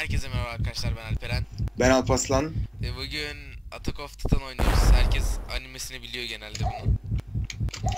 Herkese merhaba arkadaşlar ben Alperen. Ben Alpaslan. Ve bugün Attack of Titan oynuyoruz. Herkes animesini biliyor genelde bunu.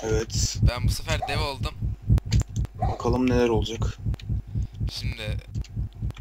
Evet. Ben bu sefer dev oldum. Bakalım neler olacak. Şimdi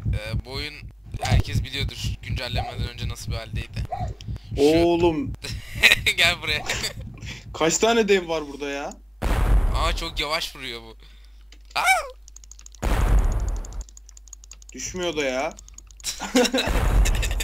e, bu oyun herkes biliyordur güncellemeden önce nasıl bir haldeydi. Şu- Oğlum Gel buraya. kaç tane dev var burada ya? Aa çok yavaş vuruyor bu. Düşmüyor da ya.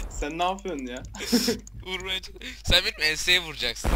Sen ne yapıyorsun ya? Vurmaya Sen benim enseye vuracaksın.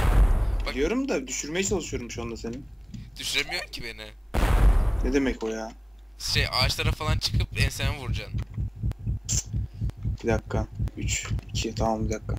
Biliyorum da düşürmeye çalışıyorum şu anda seni. Düşüremiyorsun ki beni. Ne demek o ya? Şey ağaçlara falan çıkıp enseme vuracaksın. Bir dakika. 3, 2, tamam bir dakika.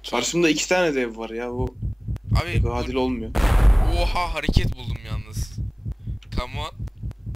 Karşımda iki tane dev var ya. Bu Abi bu- adil olmuyor. Oha hareket buldum yalnız. Come on.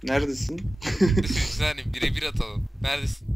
Neredesin? Bir saniye birebir atalım. Neredesin?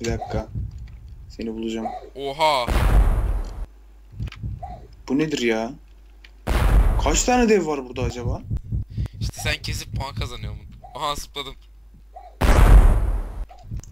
Bir dakika. Seni bulacağım. Oha. Bu nedir ya? Kaç tane dev var burada acaba? İşte sen kesip puan kazanıyorsun. Aha zıpladım.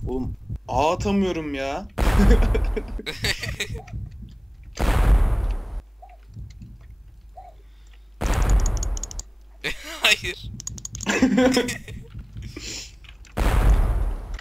Oğlum ağ atamıyorum ya. Hayır.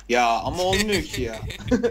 Ya ama olmuyor ki ya.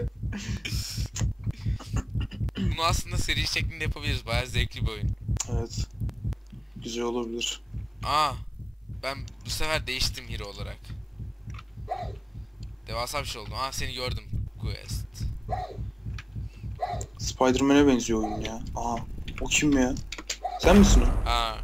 Bunu aslında seri şeklinde yapabiliriz. Bayağı zevkli bir oyun. Evet. Güzel olabilir. Aa. Ben bu sefer değiştim hero olarak. Devasa bir şey oldu. Aa seni gördüm. Quest. Spider-Man'e benziyor oyun ya. Aa, o kim ya? Sen misin o? Aa.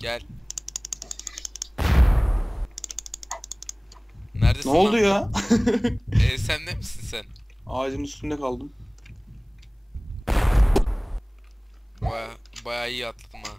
Gel. Neredesin Ne oldu lan? ya? Ee, sen de misin sen? Ağacın üstünde kaldım. Baya, bayağı iyi atladım ha.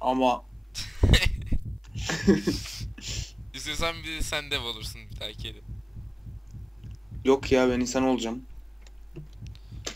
Ama İstiyorsan bir de sen dev olursun bir dahaki yere. yok ya ben insan olacağım.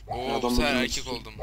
Oo bu Adam sefer öldürmek erkek oldum.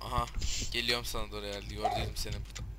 Aha geliyorum sana doğru herhalde gördüm seni burada.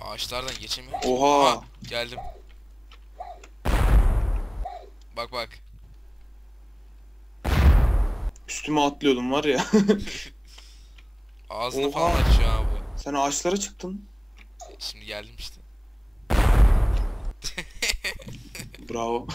Ağaçlardan geçemiyorum. Oha! Aha, geldim. Bak bak. Üstüme atlıyordum var ya. Ağzını Oha! falan açıyor ha bu. Sen ağaçlara çıktın. Şimdi geldim işte. Bravo.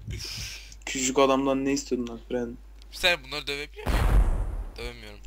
Küçük adamdan ne istiyordun lan Fren? Sen bunları dövebiliyor muyum? Dövemiyorum.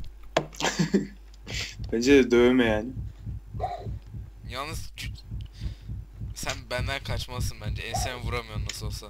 Bence de dövme yani. Yalnız sen benden kaçmalısın bence. Enseme vuramıyorsun nasıl olsa.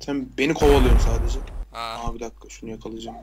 Sen beni kovalıyorsun sadece. Ha, Aa bir dakika şunu yakalayacağım.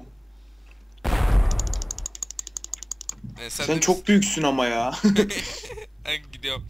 e, Sen, de çok büyüksün ama ya. Ben gidiyorum.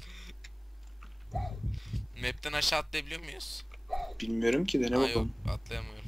Map'ten aşağı atlayabiliyor muyuz? Bilmiyorum ki dene Aa, yok bakalım. atlayamıyorum.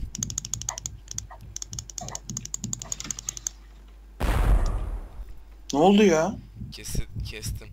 Ne oldu ya? Kesi kestim.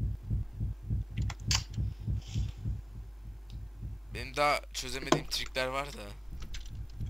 Benim daha çözemediğim trikler var da.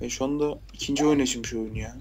Ben şu anda ikinci oynayışım şu oyunu ya.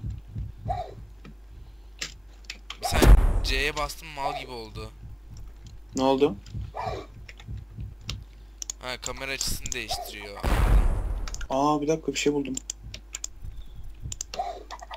Sen C'ye bastın mal gibi oldu. Ne oldu? Ha kamera açısını değiştiriyor. Aa bir dakika bir şey buldum.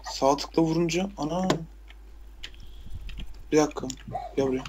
Sağ tıkla vurunca ana. Bir dakika. Gel buraya.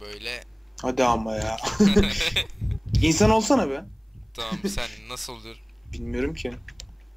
Böyle. Hadi ama ya. İnsan olsana be. tamam sen nasıl oluyor? Bilmiyorum ki.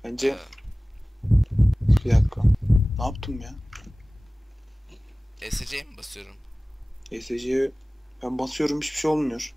Bence Ee, bir dakika. Ne yaptım ya? SC'ye mi basıyorum? ESC'ye ben basıyorum hiçbir şey olmuyor.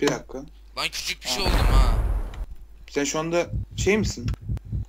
Bir dakika. Lan küçük bir Aa. şey oldum ha. Sen şu anda şey misin?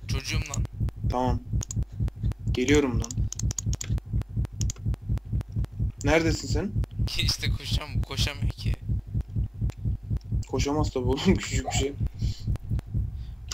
Çocuğum lan. Tamam. Geliyorum lan. Neredesin sen? işte koşam koşamıyor ki. Koşamaz tabii oğlum küçük bir şey.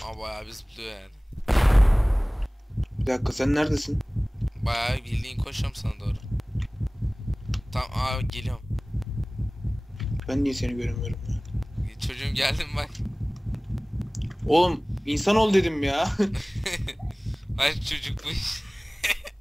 Ama bayağı bir zıplıyor yani. Bir dakika sen neredesin? Bayağı bildiğin koşuyorum sana doğru. Tamam aa geliyorum. Ben niye seni göremiyorum ya? Çocuğum geldim bak. Oğlum insan ol dedim ya. Ay çocukmuş.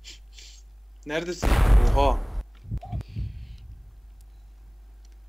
Neredesin? Oha.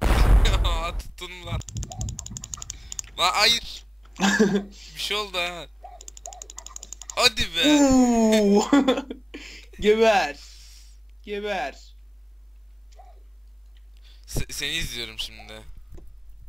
Aa, Tuttun lan. Lan hayır. Bir şey oldu ha. Hadi be. Oo. Geber. Geber. Se- seni izliyorum şimdi.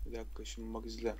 Bir dakika şimdi bak izle.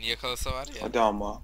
Seni yakalasa var ya. Hadi ama.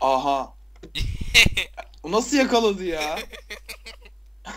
Aha. O nasıl yakaladı ya?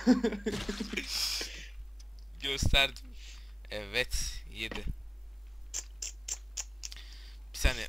Gösterdim. Evet. Yedi. Bir saniye.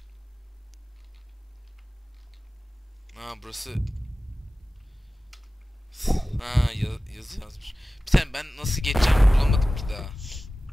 Ha burası. Ha ya- yazı yazmış. Bir saniye ben nasıl geçeceğim bulamadım ki daha.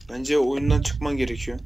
Bence oyundan çıkman gerekiyor.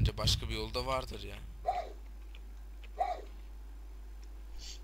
Bence başka bir yolda vardır ya.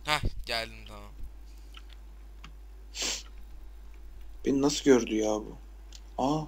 Hah geldim tamam. Beni nasıl gördü ya bu? Aa.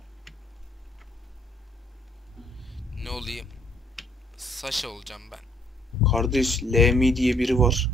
Ne olayım? Sasha olacağım ben. Kardeş LM diye biri var.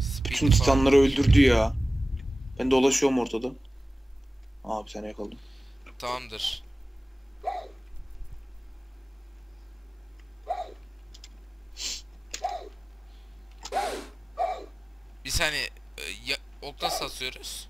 Speed Bütün falan. titanları öldürdü ya. Ben dolaşıyorum ortada. Bir tane yakaladım. Tamamdır. Bir saniye e, ya, ok nasıl atıyoruz?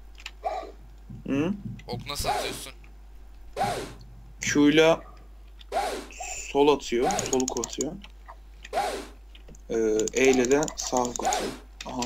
Hı? Ok nasıl atıyorsun? Q'yla sol atıyor. Sol hook atıyor. Ee, E ile de sağ hook atıyor. Aha.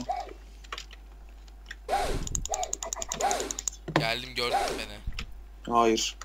Geldim gördün mü beni. Hayır.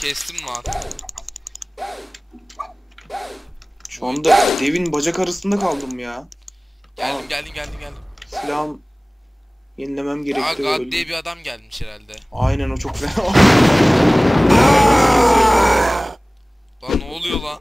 Kestim lan. Şu anda devin bacak arasında kaldım ya. Geldim Aa. geldim geldim geldim. Silahım yenilemem Aa gerekti. God öyle. diye bir adam gelmiş herhalde. Aynen o çok fena. Lan ne oluyor lan?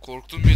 Korktum bir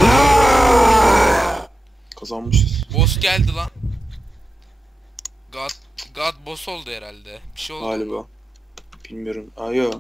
Kazanmışız. Boss geldi lan. God, God boss oldu herhalde. Bir şey oldu. Galiba. Bilmiyorum. Aa yo.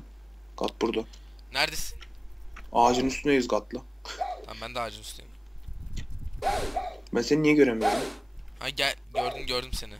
Gat burada. Neredesin? Ağacın üstündeyiz Gat'la. Lan ben de ağacın üstündeyim. Ben seni niye göremiyorum? Ha gel gördüm gördüm seni.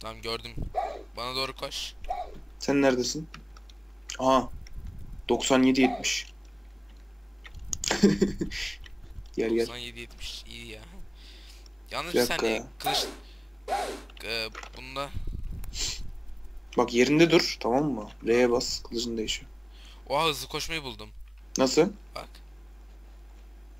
Tamam gördüm. Bana doğru koş. Sen neredesin? Aha. 97 70. gel gel. 97 70 iyi ya. Yalnız Bir dakika. saniye kılıç Ee, bunda Bak yerinde dur tamam mı? L'ye bas kılıcın değişiyor. oha hızlı koşmayı buldum. Nasıl? Bak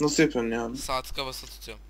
Nasıl yapıyorsun ya? sağ tıka basılı tutuyorum.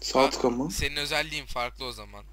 Sağ tıka mı? Senin özelliğin farklı o zaman.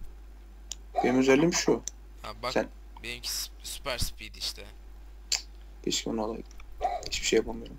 Benim özelliğim şu. Ha bak Sen- benimki süper speed işte. Keşke onu alayım. Hiçbir şey yapamıyorum.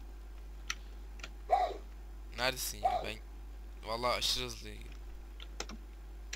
Neredesin ya ben Vallahi aşırı hızlıyım.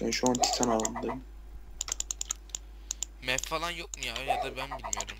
Ben şu an Titan alanındayım. Map falan yok mu ya ya da ben bilmiyorum.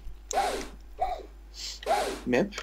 Map.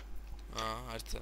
Ha harita.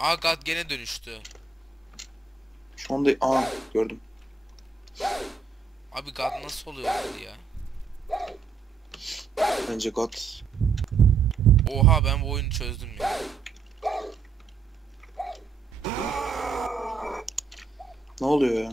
Aa God gene dönüştü. Şu anda aa gördüm. Abi God nasıl oluyor ya? Bence Gat. Oha ben bu oyunu çözdüm ya. Ne oluyor ya?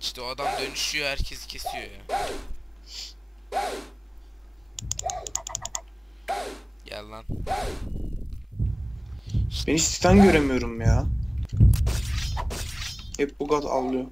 İşte o adam dönüşüyor herkesi kesiyor ya. Gel lan. Ben hiç Titan göremiyorum ya. Hep bu Gat avlıyor.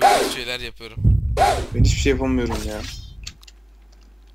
Çok kötü şeyler yapıyorum. Ben hiçbir şey yapamıyorum ya.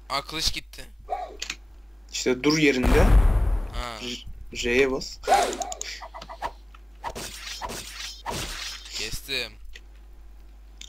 Aa kılıç gitti. İşte dur yerinde. Ha. J'ye bas. Kestim.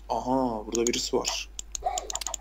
Aha burada birisi var.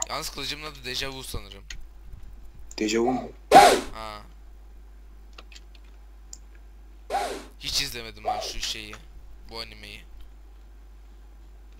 Yalnız kılıcımın adı Dejavu sanırım. Dejavu mu? Ha. Hiç izlemedim ha şu şeyi. Bu animeyi.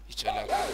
Hiç alakam yok.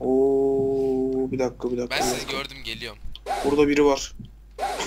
Oo bir dakika bir dakika. Ben bir sizi dakika. gördüm geliyorum. Burada biri var.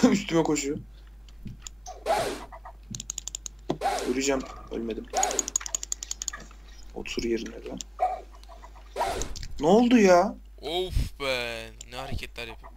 Üstüme koşuyor. Öleceğim. Ölmedim. Otur yerine be. Ne oldu ya? Of be. Ne hareketler yapıyor.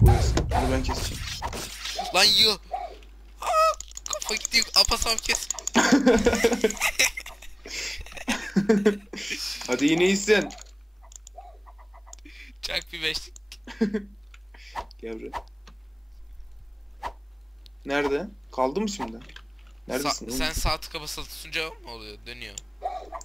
Bunu ben keseceğim. Lan yiyor. Kafa gidiyor. Apasam kes. Hadi yine iyisin. Çak bir beşlik. Gel buraya. Nerede? Kaldı mı şimdi? Neredesin? Sa- oğlum? sen sağ tıka basılı tutunca mı oluyor? Dönüyor.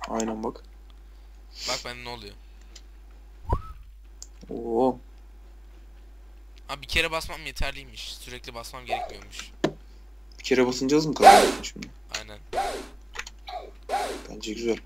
Aynen bak. Bak bende ne oluyor? Oo. Ha bir kere basmam yeterliymiş. Sürekli basmam gerekmiyormuş. Kere basınca hız mı kazandın şimdi? Aynen. Bence güzel.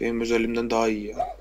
Benim özelliğimden daha iyi ya.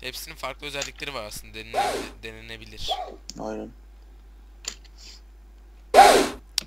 Hepsinin farklı özellikleri var aslında. Denenebilir. denenebilir. Aynen.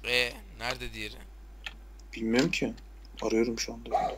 E nerede diğeri? Bilmiyorum ki. Arıyorum şu anda.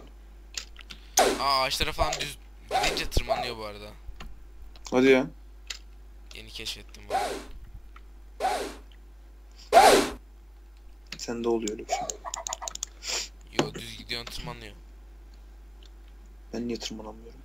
Aa ağaçlara falan düz gidince tırmanıyor bu arada. Hadi ya. Yeni keşfettim bu. Sende oluyor öyle bir şey. Yo düz gidiyorsun tırmanıyor. Ben niye tırmanamıyorum?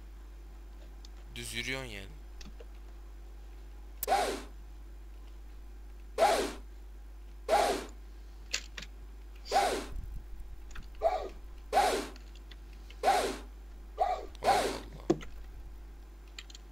Düz yürüyorsun yani.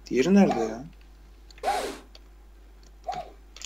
Diğeri nerede ya?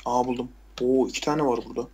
Aa buldum. Oo iki tane var burada.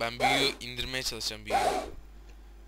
Ben büyüğü indirmeye çalışacağım büyüğü.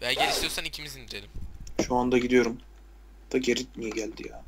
Veya gel istiyorsan ikimiz indirelim. Şu anda gidiyorum. Da geri niye geldi ya?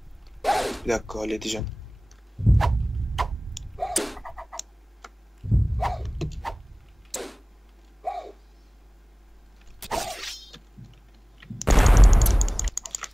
Bir dakika halledeceğim.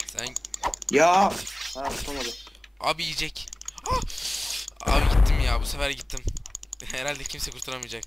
Sen Ya! Ha tutamadı. abi yiyecek. Ah! Abi gittim ya bu sefer gittim. Herhalde kimse kurtaramayacak.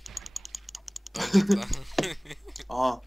Öldük lan. Aha.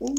Oo.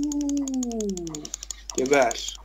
Geber.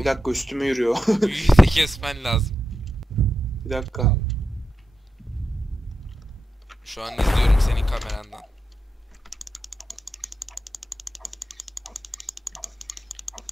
Bir dakika üstüme yürüyor. De kesmen lazım. bir dakika. Şu an izliyorum senin kamerandan.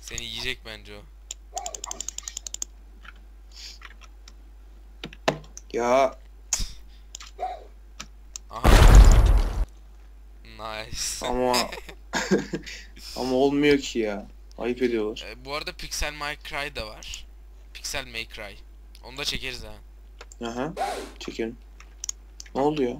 Seni yiyecek bence o. Ya Aha. Nice. ama ama olmuyor ki ya. Ayıp ediyorlar. E, bu arada Pixel My Cry da var. Pixel May Cry. Onu da çekeriz ha. Aha. Çekelim. Ne oldu ya?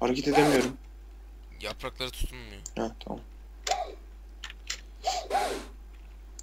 Hareket edemiyorum. Yaprakları tutunmuyor. Ha tamam.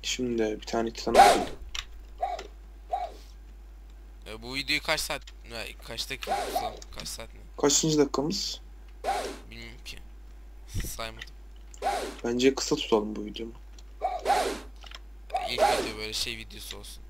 Şimdi bir tane titan aldım. E, bu videoyu kaç saat, e, kaç dakika? Kaç saat mi? Kaçıncı dakikamız? Saymadım. Bence kısa tutalım bu videomu. İlk video böyle şey videosu olsun.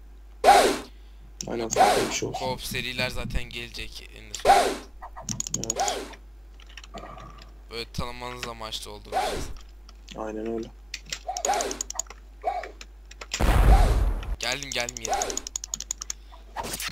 Aynen farklı bir şey olsun. Co-op seriler zaten gelecek eninde sonunda. Evet. Böyle tanımanız amaçlı oldu. Aynen öyle. Geldim geldim yeter.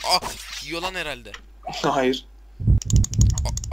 Ah yiyor lan herhalde. Hayır.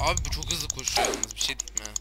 A- abi bu çok hızlı koşuyor yalnız bir şey değil mi?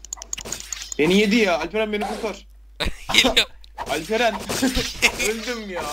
Beni yedi ya. Alperen beni kurtar. Alperen. Öldüm ya.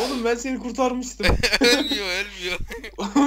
Oğlum ben seni kurtarmıştım. ölmüyor ölmüyor.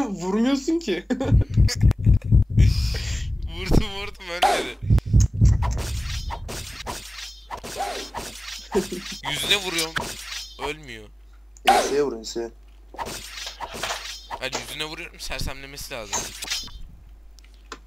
Vurmuyorsun ki. Vurdum vurdum ölmedi. Yüzüne vuruyorum. Ölmüyor. Enseye vur enseye. Hayır yüzüne vuruyorum sersemlemesi lazım.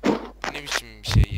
Bu ne biçim bir şey ya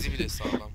izi bile sağlam.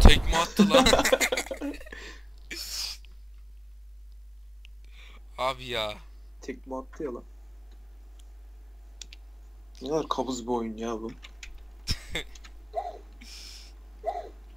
Tekme attı lan. Abi ya. Tekme attı ya lan. Ne kadar kabız bir oyun ya bu.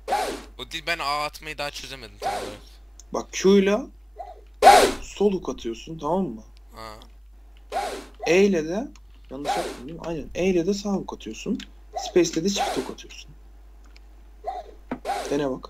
o değil ben ağ atmayı daha çözemedim tam. Bak Q'yla soluk atıyorsun tamam mı? Ha. E ile de yanlış yaptım değil mi? Aynen. E ile de sağ hook atıyorsun. Space ile de çift hook atıyorsun. Dene bak.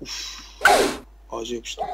Uf. Ağaca yapıştım.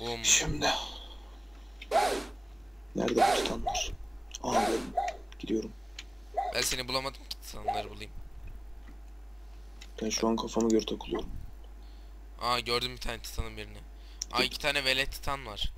Oğlum. Şimdi. Nerede bu titanlar? Aa. Gidiyorum. Ben seni bulamadım ki sanları bulayım. Ben şu an kafama göre takılıyorum. Aa gördüm bir tane titanın birini. Aa iki tane velet titan var.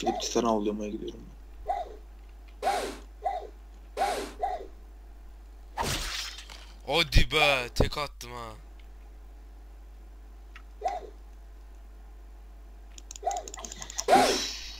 Gidip titan avlamaya gidiyorum. Hadi be tek attım ha.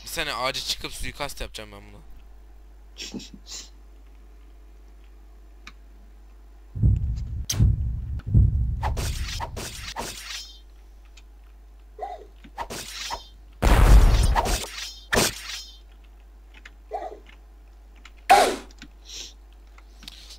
Bir sene ağaca çıkıp suikast yapacağım ben buna.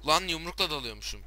Lan yumrukla dalıyormuşum.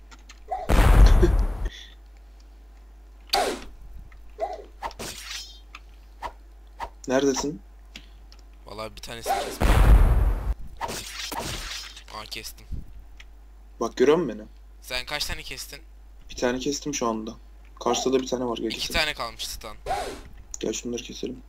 Neredesin? Vallahi bir tanesini kestim. Aa kestim. Bak görüyor musun beni? Sen kaç tane kestin? Bir tane kestim şu anda. Karşıda da bir tane var. Gel İki keselim. tane kalmış titan. Gel şunları keselim.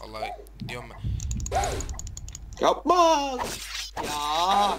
Vallahi diyorum ben. Yapma! Ya!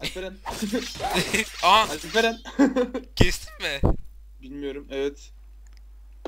Alperen. Aa Alperen. kestin mi? Bilmiyorum. Evet.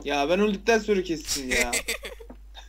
Ya ben öldükten sonra kessin ya.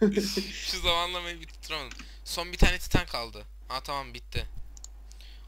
Şu zamanlamayı bir tutturamadım. Son bir tane titan kaldı. Aa tamam bitti.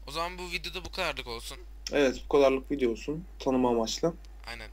O zaman bu videoda bu kadarlık olsun. evet bu kadarlık video olsun. Tanıma amaçlı. Aynen.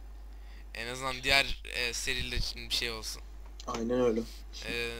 En azından diğer e, seriler için bir şey olsun. Aynen öyle. E,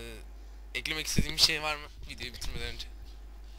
eklemek istediğim bir şey var mı videoyu bitirmeden önce?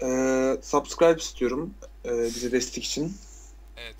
Ee, subscribe istiyorum. Ee, bize destek için. Evet.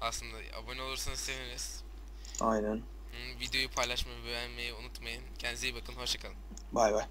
Aslında abone olursanız seviniriz. Aynen. Videoyu paylaşmayı, beğenmeyi unutmayın. Kendinize iyi bakın. Hoşçakalın. Bay bay.